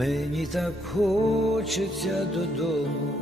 Мені так хочеться додому,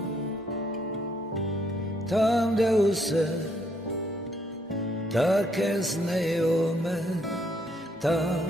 там, де усе таке знайоме, там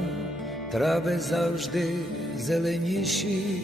трави завжди зеленіші,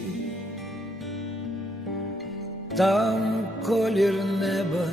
там колір неба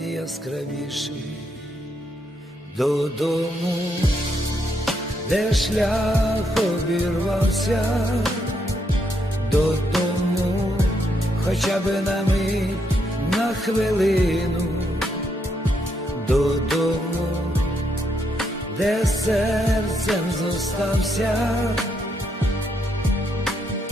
яскравіший, додому, де шлях обірвався, додому, хоча би на мить, на хвилину, додому, де серцем зостався,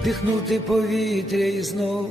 вдихнути повітря і знов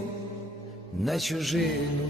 на чужину.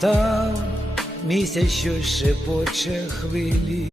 Там місяць щось шепоче хвилі.